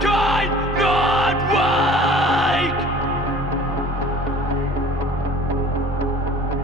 kind, not weak.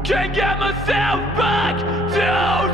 Can't get myself back to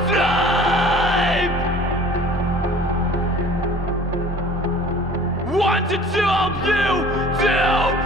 sleep. Wanted to help you to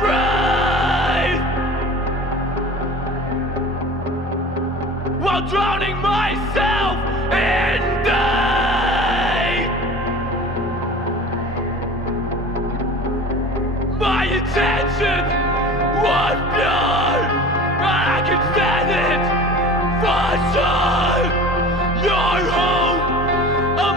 breathe while drowning myself in death. My intention. Was pure, and I can stand it. For sure.